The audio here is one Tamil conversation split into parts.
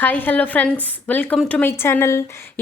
Hi hello friends welcome to my channel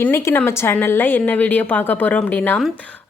இன்றைக்கி நம்ம சேனலில் என்ன வீடியோ பார்க்க போகிறோம் அப்படின்னா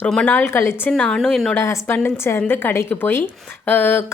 ரொம்ப நாள் கழித்து நானும் என்னோடய ஹஸ்பண்டும் சேர்ந்து கடைக்கு போய்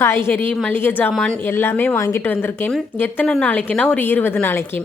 காய்கறி மளிகை ஜாமான் எல்லாமே வாங்கிட்டு வந்திருக்கேன். எத்தனை நாளைக்குன்னா ஒரு இருபது நாளைக்கு.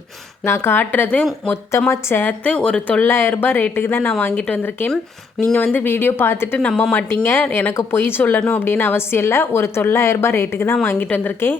நான் காட்டுறது மொத்தமாக சேர்த்து ஒரு தொள்ளாயிரரூபா ரேட்டுக்கு தான் நான் வாங்கிட்டு வந்திருக்கேன். நீங்கள் வந்து வீடியோ பார்த்துட்டு நம்ப மாட்டீங்க. எனக்கு பொய் சொல்லணும் அப்படின்னு அவசியம் இல்லை. ஒரு தொள்ளாயிரரூபா ரேட்டுக்கு தான் வாங்கிட்டு வந்திருக்கேன்.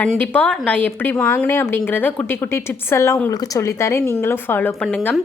கண்டிப்பாக நான் எப்படி வாங்கினேன் அப்படிங்கிறத குட்டி குட்டி டிப்ஸ் எல்லாம் உங்களுக்கு சொல்லித்தரேன். நீங்களும் ஃபாலோ பண்ணுங்கள்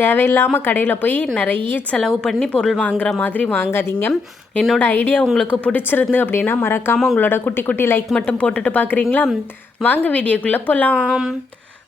தேவையில்லாமல் கடையில் போய் நிறைய செலவு பண்ணி பொருள் வாங்குற மாதிரி வாங்காதீங்க. என்னோடய ஐடியா உங்களுக்கு பிடிச்சிருந்து அப்படின்னா மறக்காமல் உங்களோட குட்டி குட்டி லைக் மட்டும் போட்டுட்டு பார்க்குறீங்களா வாங்க வீடியோக்குள்ளே போகலாம்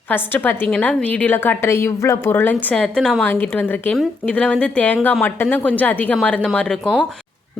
ஃபஸ்ட்டு பார்த்தீங்கன்னா வீடியோவில் காட்டுற இவ்வளோ பொருளும் சேர்த்து நான் வாங்கிட்டு வந்திருக்கேன். இதில் வந்து தேங்காய் மட்டும்தான் கொஞ்சம் அதிகமாக இருந்த மாதிரி இருக்கும்.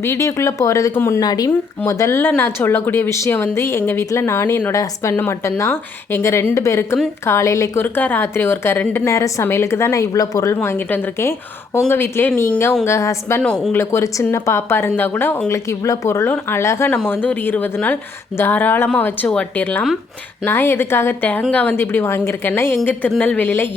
வீடியோக்குள்ளே போகிறதுக்கு முன்னாடி முதல்ல நான் சொல்லக்கூடிய விஷயம் வந்து எங்கள் வீட்டில் நானும் என்னோட ஹஸ்பண்டு மட்டும்தான். எங்கள் ரெண்டு பேருக்கும் காலையில் ஒருக்கா ராத்திரி ஒருக்கா ரெண்டு நேரம் சமையலுக்கு தான் நான் இவ்வளோ பொருள் வாங்கிட்டு வந்திருக்கேன். உங்கள் வீட்லேயே நீங்கள் உங்கள் ஹஸ்பண்ட் உங்களுக்கு ஒரு சின்ன பாப்பா இருந்தால் கூட உங்களுக்கு இவ்வளோ பொருளும் அழகாக நம்ம வந்து ஒரு இருபது நாள் தாராளமாக வச்சு ஓட்டிடலாம் நான் எதுக்காக தேங்காய் வந்து இப்படி வாங்கியிருக்கேன்னா எங்கள் திருநெல்வேலியில்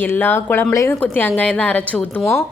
எல்லா குழம்புலையும் தேங்காயை தான் அரைச்சி ஊற்றுவோம்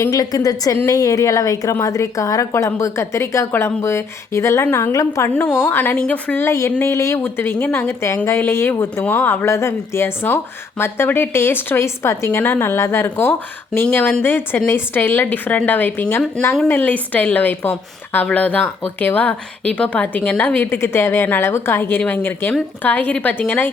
எங்களுக்கு இந்த சென்னை ஏரியாவில் வைக்கிற மாதிரி காரக்குழம்பு கத்திரிக்காய் குழம்பு இதெல்லாம் நாங்களும் பண்ணுவோம். ஆனால் நீங்கள் ஃபுல்லாக எண்ணெயிலேயே ஊற்றுவீங்க நாங்கள் தேங்காயிலேயே ஊற்றுவோம் அவ்வளோதான் வித்தியாசம். மற்றபடி டேஸ்ட் வைஸ் பார்த்தீங்கன்னா நல்லா தான் இருக்கும். நீங்கள் வந்து சென்னை ஸ்டைலில் டிஃப்ரெண்ட்டாக வைப்பீங்க. நாங்கள் நெல்லை ஸ்டைலில் வைப்போம். அவ்வளோதான் ஓகேவா இப்போ பார்த்தீங்கன்னா வீட்டுக்கு தேவையான அளவு காய்கறி வாங்கியிருக்கேன். காய்கறி பார்த்தீங்கன்னா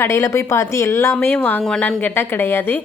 கடையில் போய் பார்த்து எல்லாமே வாங்குவேனான்னு கேட்டால் கிடையாது.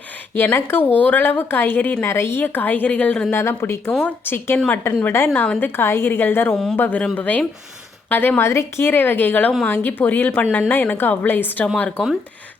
எனக்கு ஓரளவு காய்கறி நிறைய காய்கறிகள் இருந்தால் தான் பிடிக்கும். சிக்கன் மட்டன் விட நான் வந்து காய்கறிகள் தான் ரொம்ப விரும்புவேன். அதே மாதிரி கீரை வகைகளும் வாங்கி பொரியல் பண்ணேன்னா எனக்கு அவ்வளோ இஷ்டமாக இருக்கும்.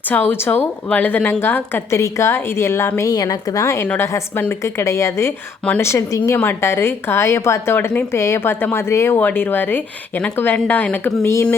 சவு சவ் வழுதனங்காய் கத்திரிக்காய் இது எல்லாமே எனக்கு தான். என்னோடய ஹஸ்பண்டுக்கு கிடையாது. மனுஷன் திங்க மாட்டார். காயை பார்த்த உடனே பேயை பார்த்த மாதிரியே ஓடிடுவார் எனக்கு வேண்டாம். எனக்கு மீன்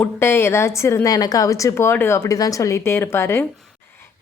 முட்டை ஏதாச்சும் இருந்தால் எனக்கு அவிச்சு போடு அப்படி தான் சொல்லிகிட்டே இருப்பார்.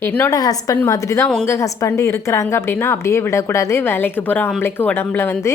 என்னோடய ஹஸ்பண்ட் மாதிரி தான் உங்கள் ஹஸ்பண்டு இருக்கிறாங்க அப்படின்னா அப்படியே விடக்கூடாது. வேலைக்கு போகிற ஆம்பளைக்கு உடம்புல வந்து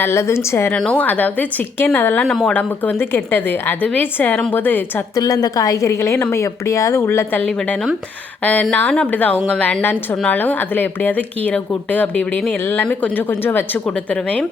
நல்லதும் சேரணும். அதாவது சிக்கன் அதெல்லாம் நம்ம உடம்புக்கு வந்து கெட்டது. அதுவே சேரும்போது சத்துள்ள இந்த காய்கறிகளையும் நம்ம எப்படியாவது உள்ளே தள்ளி விடணும். நானும் அப்படி தான் அவங்க வேண்டான்னு சொன்னாலும் அதில் எப்படியாவது கீரை கூட்டு அப்படி இப்படின்னு எல்லாமே கொஞ்சம் கொஞ்சம் வச்சு கொடுத்துருவேன்.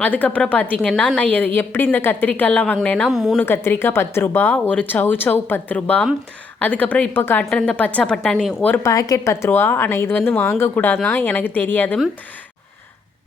அதுக்கப்புறம் பார்த்தீங்கன்னா நான் எ எப்படி இந்த கத்திரிக்காய்லாம் வாங்கினேன்னா மூணு கத்திரிக்காய் பத்து ரூபா ஒரு சவு சவு பத்து ரூபா. அதுக்கப்புறம் இப்போ காட்டுற இந்த பச்சை பட்டாணி ஒரு பாக்கெட் பத்து ரூபா. ஆனால் இது வந்து வாங்கக்கூடாதான் எனக்கு தெரியாது.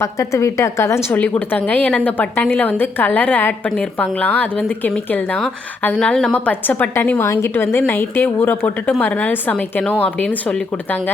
பக்கத்து வீட்டு அக்கா தான் சொல்லி கொடுத்தாங்க. ஏன்னா இந்த பட்டாணியில் வந்து கலர் ஆட் பண்ணியிருப்பாங்களாம் அது வந்து கெமிக்கல் தான். அதனால நம்ம பச்சை பட்டாணி வாங்கிட்டு வந்து நைட்டே ஊற போட்டுட்டு மறுநாள் சமைக்கணும் அப்படின்னு சொல்லி கொடுத்தாங்க.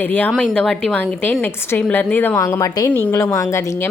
தெரியாமல் இந்த வாட்டி வாங்கிட்டேன். நெக்ஸ்ட் டைம்லேருந்து இதை வாங்க மாட்டேன். நீங்களும் வாங்காதீங்க.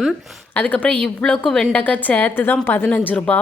அதுக்கப்புறம் இவ்வளோக்கும் வெண்டைக்காய் சேர்த்து தான் பதினஞ்சு ரூபா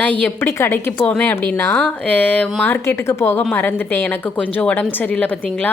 நான் எப்படி கடைக்கு போவேன் அப்படின்னா மார்க்கெட்டுக்கு போக மறந்துட்டேன். எனக்கு கொஞ்சம் உடம்பு சரியில்லை பார்த்தீங்களா?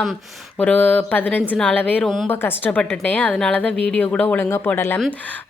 ஒரு பதினஞ்சு நாளாவே ரொம்ப கஷ்டப்பட்டுட்டேன். அதனால தான் வீடியோ கூட ஒழுங்காக போடலை.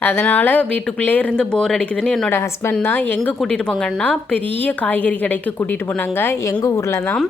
அதனால் வீட்டுக்குள்ளே இருந்து போர் அடிக்குதுன்னு என்னோடய ஹஸ்பண்ட் தான் எங்கே கூட்டிகிட்டு போங்கன்னா பெரிய காய்கறி கடைக்கு கூட்டிகிட்டு போனாங்க. எங்கள் ஊரில் தான்.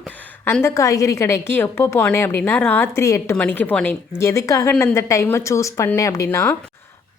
அந்த காய்கறி கடைக்கு எப்போ போனேன் அப்படின்னா ராத்திரி எட்டு மணிக்கு போனேன். எதுக்காக நான் இந்த டைமை சூஸ் பண்ணேன் அப்படின்னா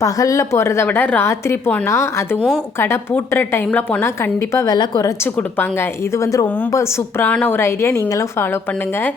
பகலில் போகிறத விட ராத்திரி போனால் அதுவும் கடை பூட்டுற டைமில் போனால் கண்டிப்பாக விலை குறைச்சி கொடுப்பாங்க. இது வந்து ரொம்ப சூப்பரான ஒரு ஐடியா நீங்களும் ஃபாலோ பண்ணுங்கள்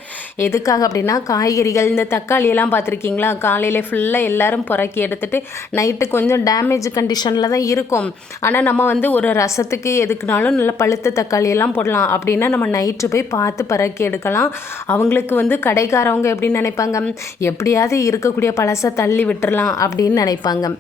எதுக்காக அப்படின்னா காய்கறிகள் இந்த தக்காளியெல்லாம் பார்த்துருக்கீங்களா? காலையில் ஃபுல்லாக எல்லோரும் புறக்கி எடுத்துகிட்டு நைட்டு கொஞ்சம் டேமேஜ் கண்டிஷனில் தான் இருக்கும். ஆனால் நம்ம வந்து ஒரு ரசத்துக்கு எதுக்குனாலும் நல்ல பழுத்த தக்காளியெல்லாம் போடலாம். அப்படின்னா நம்ம நைட்டு போய் பார்த்து பறக்கி எடுக்கலாம். அவங்களுக்கு வந்து கடைக்காரவங்க எப்படின்னு நினைப்பாங்க? எப்படியாவது இருக்கக்கூடிய பழசை தள்ளி விட்டுறலாம் அப்படின்னு நினைப்பாங்க.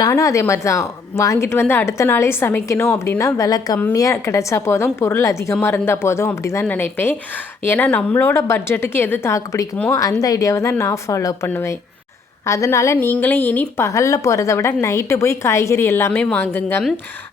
நானும் அதே மாதிரி தான். வாங்கிட்டு வந்து அடுத்த நாளே சமைக்கணும் அப்படின்னா விலை கம்மியாக கிடைச்சா போதும் பொருள் அதிகமாக இருந்தால் போதும் அப்படி தான் நினைப்பேன். ஏன்னா நம்மளோட பட்ஜெட்டுக்கு எது தாக்கு பிடிக்குமோ அந்த ஐடியாவை தான் நான் ஃபாலோ பண்ணுவேன். அதனால் நீங்களும் இனி பகலில் போகிறத விட நைட்டு போய் காய்கறி எல்லாமே வாங்குங்க.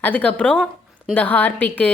அதுக்கப்புறம் இந்த ஹார்பிக்கு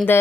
இந்த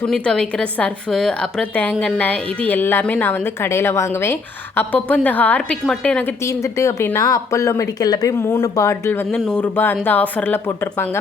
துணி துவைக்கிற சர்ஃபு அப்புறம் தேங்காய் இது எல்லாமே நான் வந்து கடையில் வாங்குவேன். அப்பப்போ இந்த ஹார்பிக் மட்டும் எனக்கு தீர்ந்துட்டு அப்படின்னா அப்பல்லோ மெடிக்கலில் போய் மூணு பாட்டில் வந்து நூறுரூபா அந்த ஆஃபரில் போட்டிருப்பாங்க.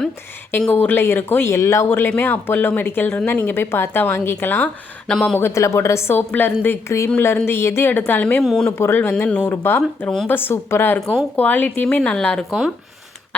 எங்கள் ஊரில் இருக்கும். எல்லா ஊர்லேயுமே அப்பல்லோ மெடிக்கல் இருந்தால் நீங்கள் போய் பார்த்தா வாங்கிக்கலாம். நம்ம முகத்தில் போடுற சோப்லேருந்து க்ரீம்லேருந்து எது எடுத்தாலுமே மூணு பொருள் வந்து நூறுரூபா ரொம்ப சூப்பராக இருக்கும். குவாலிட்டியுமே நல்லாயிருக்கும்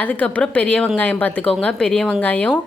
அதுக்கப்புறம் பெரிய வெங்காயம் பார்த்துக்கோங்க. பெரிய வெங்காயம்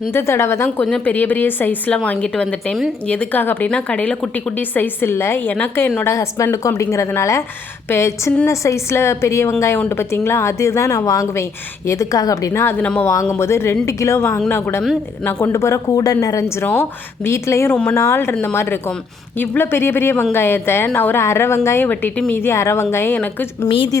இந்த தடவை தான் கொஞ்சம் பெரிய பெரிய சைஸில் வாங்கிட்டு வந்துட்டேன். எதுக்காக அப்படின்னா கடையில் குட்டி குட்டி சைஸ் இல்லை. எனக்கு என்னோட ஹஸ்பண்டுக்கும் அப்படிங்கிறதுனால இப்போ சின்ன சைஸில் பெரிய வெங்காயம் உண்டு பார்த்திங்களா அதுதான் நான் வாங்குவேன். எதுக்காக அப்படின்னா அது நம்ம வாங்கும்போது ரெண்டு கிலோ வாங்கினா கூட நான் கொண்டு போகிற கூட நிறைஞ்சிரும். வீட்லேயும் ரொம்ப நாள் இருந்த மாதிரி இருக்கும். இவ்வளோ பெரிய பெரிய வெங்காயத்தை நான் ஒரு அரை வெங்காயம் வெட்டிட்டு மீதி அரை வெங்காயம் எனக்கு மீதி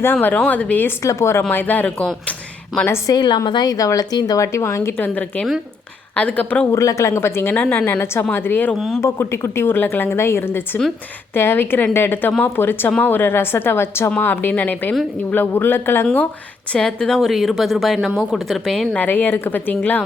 தான் வரும். அது வேஸ்ட்டில் போகிற மாதிரி தான் இருக்கும். மனசே இல்லாமல் தான் இதை வளர்த்தி இந்த வாட்டி வாங்கிட்டு வந்திருக்கேன். அதுக்கப்புறம் உருளைக்கிழங்கு பார்த்திங்கன்னா நான் நினச்ச மாதிரியே ரொம்ப குட்டி குட்டி உருளைக்கிழங்கு தான் இருந்துச்சு. தேவைக்கு ரெண்டு எடுத்தோமா பொரிச்சோமா ஒரு ரசத்தை வச்சோமா அப்படின்னு நினைப்பேன். இவ்வளோ உருளைக்கிழங்கும் சேர்த்து தான் ஒரு இருபது ரூபாய் என்னமோ கொடுத்துருப்பேன். நிறைய இருக்குது பார்த்திங்களா?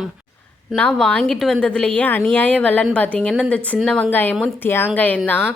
நான் வாங்கிட்டு வந்ததுலேயே அநியாய விலைன்னு பார்த்தீங்கன்னா இந்த சின்ன வெங்காயமும் தேங்காயும் தான்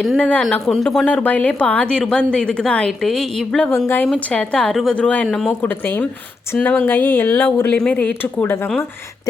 என்ன தான் நான் கொண்டு போன ரூபாயிலே பாதி ரூபாய் இந்த இதுக்கு தான் ஆயிட்டு இவ்வளோ வெங்காயமும் சேர்த்து அறுபது ரூபா என்னமோ கொடுத்தேன். சின்ன வெங்காயம் எல்லா ஊர்லேயுமே ரேட்டு கூட தான்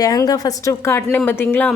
தேங்காய் ஃபஸ்ட்டு காட்டினேன் பார்த்தீங்களா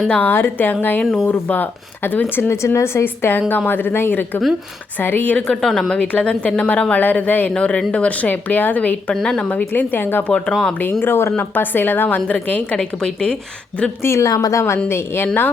அந்த ஆறு தேங்காயும் நூறுரூபா அதுவும் சின்ன சின்ன சைஸ் தேங்காய் மாதிரி தான் இருக்கும் சரி இருக்கட்டும் நம்ம வீட்டில் தான் தென்னை மரம் வளருதே இன்னும் ரெண்டு வருஷம் எப்படியாவது வெயிட் பண்ணால் நம்ம வீட்லேயும் தேங்காய் போட்டுறோம் அப்படிங்கிற ஒரு நப்பாசையில் தான் வந்திருக்கேன். கடைக்கு போயிட்டு திருப்தி இல்லாமல் தான் வந்தேன். ஏன்னா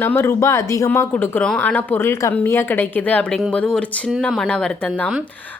நம்ம ரூபாய் அதிகமாக கொடுக்குறோம். ஆனால் பொருள் கம்மியாக கிடைக்குது அப்படிங்கும்போது ஒரு சின்ன மன வருத்தம் தான்.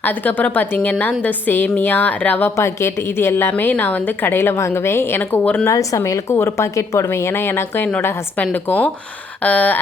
அதுக்கப்புறம் பார்த்திங்கன்னா இந்த சேமியா ரவை பாக்கெட் இது எல்லாமே நான் வந்து கடையில் வாங்குவேன். எனக்கு ஒரு நாள் சமையலுக்கு ஒரு பாக்கெட் போடுவேன். ஏன்னா எனக்கும் என்னோடய ஹஸ்பண்டுக்கும்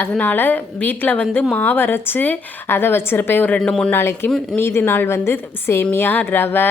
அதனால் வீட்டில் வந்து மாவு அரைச்சி அதை வச்சுருப்பேன். ஒரு ரெண்டு மூணு நாளைக்கு. மீதி நாள் வந்து சேமியா ரவை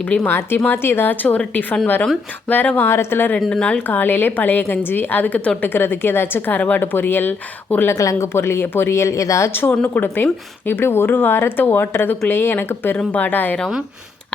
இப்படி மாற்றி மாற்றி ஏதாச்சும் ஒரு டிஃபன் வரும். வேறு வாரத்தில் ரெண்டு நாள் காலையிலே பழைய கஞ்சி அதுக்கு தொட்டுக்கிறதுக்கு ஏதாச்சும் கருவாடு பொரியல் உருளைக்கிழங்கு பொரிய பொரியல் ஏதாச்சும் ஒன்று கொடுப்பேன். இப்படி ஒரு வாரத்தை ஓட்டுறதுக்குள்ளேயே எனக்கு பெரும்பாடாயிரும்.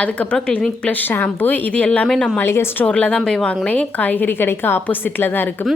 அதுக்கப்புறம் கிளினிக் ப்ளஸ் ஷாம்பு இது எல்லாமே நான் மளிகை ஸ்டோரில் தான் போய் வாங்கினேன். காய்கறி கடைக்கு ஆப்போசிட்டில் தான் இருக்குது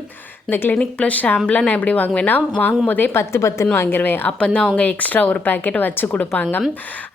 இந்த கிளினிக் ப்ளஸ் ஷாம்புலாம் நான் எப்படி வாங்குவேன்னா வாங்கும் போதே பத்து பத்துன்னு வாங்கிடுவேன் அப்போ தான் அவங்க எக்ஸ்ட்ரா ஒரு பேக்கெட் வச்சு கொடுப்பாங்க.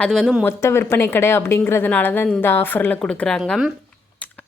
அது வந்து மொத்த விற்பனை கடை அப்படிங்கிறதுனால தான் இந்த ஆஃபரில் கொடுக்குறாங்க.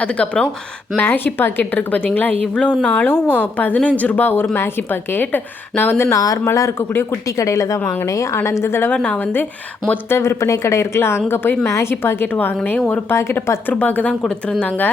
அதுக்கப்புறம் மேகி பாக்கெட் இருக்குது பார்த்தீங்களா இவ்வளோ நாளும் பதினஞ்சு ரூபா ஒரு மேகி பாக்கெட் நான் வந்து நார்மலாக இருக்கக்கூடிய குட்டி கடையில் தான் வாங்கினேன். ஆனால் இந்த தடவை நான் வந்து மொத்த விற்பனை கடை இருக்குல்ல அங்கே போய் மேகி பாக்கெட் வாங்கினேன். ஒரு பாக்கெட்டை பத்து ரூபாய்க்கு தான் கொடுத்துருந்தாங்க.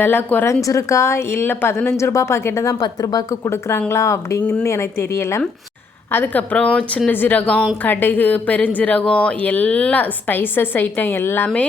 விலை குறைஞ்சிருக்கா? இல்லை பதினஞ்சு ரூபா பாக்கெட்டை தான் பத்து ரூபாய்க்கு கொடுக்குறாங்களா? அப்படிங்கன்னு எனக்கு தெரியலை. அதுக்கப்புறம் சின்ன ஜீரகம் கடுகு பெருஞ்சீரகம் எல்லா ஸ்பைசஸ் ஐட்டம் எல்லாமே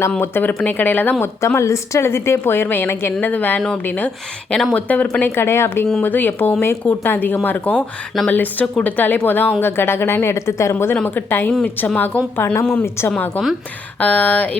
நம் மொத்த விற்பனை கடையில் தான் மொத்தமாக லிஸ்ட் எழுதிட்டே போயிடுவேன் எனக்கு என்னது வேணும் அப்படின்னு. ஏன்னா மொத்த விற்பனை கடை அப்படிங்கும்போது எப்போவுமே கூட்டம் அதிகமாக இருக்கும். நம்ம லிஸ்ட்டை கொடுத்தாலே போதும். அவங்க கடகடன்னு எடுத்து தரும்போது நமக்கு டைம் மிச்சமாகும் பணமும் மிச்சமாகும்.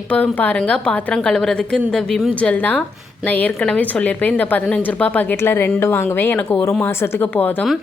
இப்போ பாருங்கள் பாத்திரம் கழுவுறதுக்கு இந்த விம் ஜெல் தான் நான் ஏற்கனவே சொல்லியிருப்பேன் இந்த பதினஞ்சு ரூபா பாக்கெட்டில் ரெண்டு வாங்குவேன். எனக்கு ஒரு மாதத்துக்கு போதும்.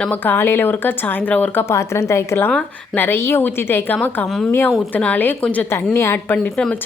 நம்ம காலையில் ஒருக்கா சாயந்தரம் ஒருக்கா பாத்திரம் தேய்க்கலாம். நிறைய ஊற்றி தேய்க்காமல் கம்மியாக ஊற்றினாலே கொஞ்சம் தண்ணி ஆட் பண்ணிவிட்டு நம்ம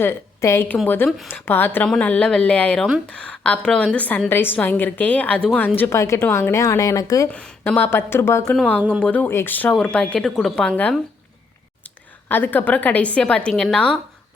தேய்க்கும் போது பாத்திரமும் நல்லா வெள்ளையாயிரும். அப்புறம் வந்து சன்ரைஸ் வாங்கியிருக்கேன். அதுவும் அஞ்சு பாக்கெட் வாங்கினேன். ஆனால் எனக்கு நம்ம பத்து ரூபாய்க்குன்னு வாங்கும்போது எக்ஸ்ட்ரா ஒரு பாக்கெட்டு கொடுப்பாங்க. அதுக்கப்புறம் கடைசியாக பார்த்திங்கன்னா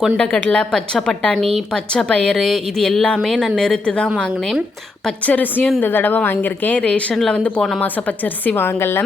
கொண்டக்கடலை பச்சை பட்டாணி பச்சை பயிறு இது எல்லாமே நான் நெருத்து தான் வாங்கினேன். பச்சரிசியும் இந்த தடவை வாங்கியிருக்கேன். ரேஷனில் வந்து போன மாதம் பச்சரிசி வாங்கலை.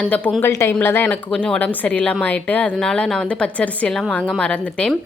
அந்த பொங்கல் டைமில் தான் எனக்கு கொஞ்சம் உடம்பு சரியில்லாமல் ஆயிட்டு அதனால நான் வந்து பச்சரிசி எல்லாம் வாங்க மறந்துட்டேன்.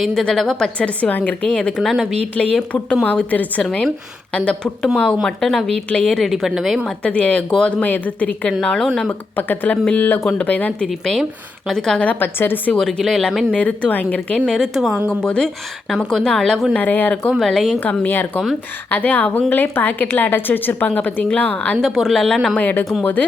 இந்த தடவை பச்சரிசி வாங்கியிருக்கேன். எதுக்குன்னா நான் வீட்டிலையே புட்டு மாவு திரிச்சிருவேன். அந்த புட்டு மாவு மட்டும் நான் வீட்டிலையே ரெடி பண்ணுவேன். மற்றது கோதுமை எது திரிக்கணுனாலும் நமக்கு பக்கத்தில் மில்லில் கொண்டு போய் தான் திரிப்பேன். அதுக்காக தான் பச்சரிசி ஒரு கிலோ எல்லாமே நெருத்து வாங்கியிருக்கேன். நெருத்து வாங்கும்போது நமக்கு வந்து அளவு நிறையா இருக்கும் விலையும் கம்மியாக இருக்கும். அதே அவங்களே பாக்கெட்டில் அடைச்சி வச்சுருப்பாங்க பார்த்தீங்களா? அந்த பொருளெல்லாம் நம்ம எடுக்கும்போது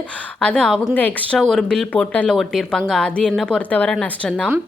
அது அவங்க எக்ஸ்ட்ரா ஒரு பில் போட்டு அதில் ஒட்டியிருப்பாங்க. அது என்ன பொறுத்தவரை நஷ்டம்தான்.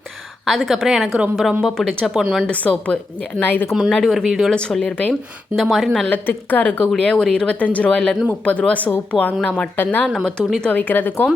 அதுக்கப்புறம் எனக்கு ரொம்ப ரொம்ப பிடிச்ச பொன்வண்டு சோப்பு. நான் இதுக்கு முன்னாடி ஒரு வீடியோவில் சொல்லியிருப்பேன். இந்த மாதிரி நல்ல திக்காக இருக்கக்கூடிய ஒரு இருபத்தஞ்சி ரூபாயிலேருந்து முப்பது ரூபா சோப்பு வாங்கினா மட்டும்தான் நம்ம துணி துவைக்கிறதுக்கும்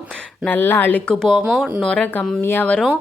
நல்லா அழுக்கு போவோம் நுர கம்மியாக வரும்.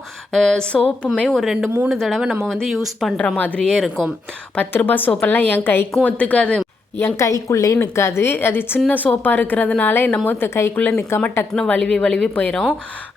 சோப்புமே ஒரு ரெண்டு மூணு தடவை நம்ம வந்து யூஸ் பண்ணுற மாதிரியே இருக்கும். பத்து ரூபா சோப்பெல்லாம் என் கைக்கும் ஒத்துக்காது. என் கைக்குள்ளேயே நிற்காது அது சின்ன சோப்பாக இருக்கிறதுனால என்னமோ கைக்குள்ளே நிற்காம டக்குன்னு வலிவி வலிவி போயிடும்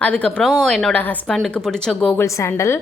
அதுக்கப்புறம் என்னோடய ஹஸ்பண்டுக்கு பிடிச்ச கோகுல் சாண்டல்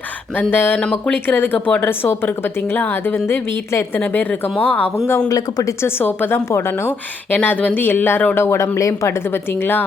அந்த நம்ம குளிக்கிறதுக்கு போடுற சோப்பு இருக்குது பார்த்திங்களா? அது வந்து வீட்டில் எத்தனை பேர் இருக்கமோ அவங்க அவங்களுக்கு பிடிச்ச சோப்பை தான் போடணும். ஏன்னா அது வந்து எல்லாரோட உடம்புலேயும் படுது பார்த்திங்களா?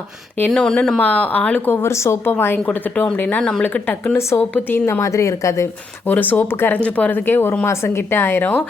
என்ன ஒன்று நம்ம ஆளுக்கு ஒவ்வொரு சோப்பை வாங்கி கொடுத்துட்டோம் அப்படின்னா நம்மளுக்கு டக்குன்னு சோப்பு தீந்த மாதிரி இருக்காது. ஒரு சோப்பு கரைஞ்சி போகிறதுக்கே ஒரு மாதம் கிட்ட ஆயிரும்.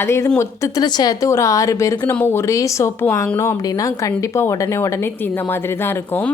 அதே இது மொத்தத்தில் சேர்த்து ஒரு ஆறு பேருக்கு நம்ம ஒரே சோப்பு வாங்கினோம் அப்படின்னா கண்டிப்பாக உடனே உடனே தீர்ந்த மாதிரி தான் இருக்கும்.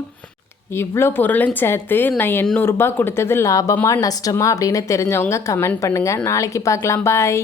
இவ்வளோ பொருளும் சேர்த்து நான் எண்ணூறுரூபா கொடுத்தது லாபமாக நஷ்டமா அப்படின்னு தெரிஞ்சவங்க கமெண்ட் பண்ணுங்கள் நாளைக்கு பார்க்கலாம். பாய்.